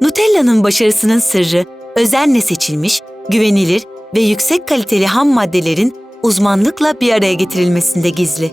Nutella'nın başarısının sırrı özenle seçilmiş, güvenilir ve yüksek kaliteli ham maddelerin uzmanlıkla bir araya getirilmesinde gizli.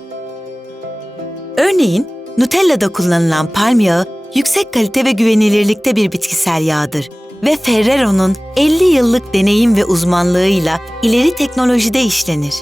Örneğin Nutella'da kullanılan palm yağı yüksek kalite ve güvenilirlikte bir bitkisel yağdır ve Ferrero'nun 50 yıllık deneyim ve uzmanlığıyla ileri teknolojide işlenir.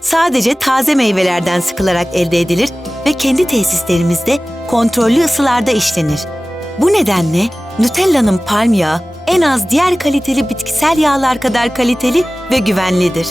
Sadece taze meyvelerden sıkılarak elde edilir ve kendi tesislerimizde kontrollü ısılarda işlenir. Bu nedenle Nutella'nın palm yağı en az diğer kaliteli bitkisel yağlar kadar kaliteli ve güvenlidir.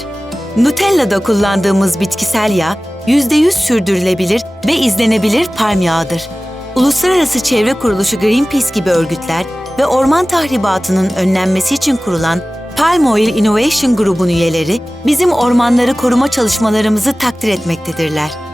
Nutella'da kullandığımız bitkisel yağ %100 sürdürülebilir ve izlenebilir palm yağıdır. Uluslararası Çevre Kuruluşu Greenpeace gibi örgütler ve orman tahribatının önlenmesi için kurulan Palm Oil Innovation Grubu'nun üyeleri bizim ormanları koruma çalışmalarımızı takdir etmektedirler.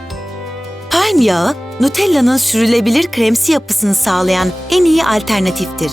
Palm yağı, Nutella'nın sürülebilir kremsi yapısını sağlayan en iyi alternatiftir.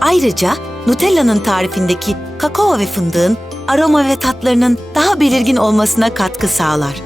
Ayrıca Nutella'nın tarifindeki kakao ve fındığın aroma ve tatlarının daha belirgin olmasına katkı sağlar.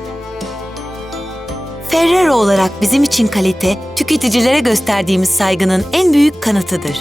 Ferrero olarak bizim için kalite, tüketicilere gösterdiğimiz saygının en büyük kanıtıdır.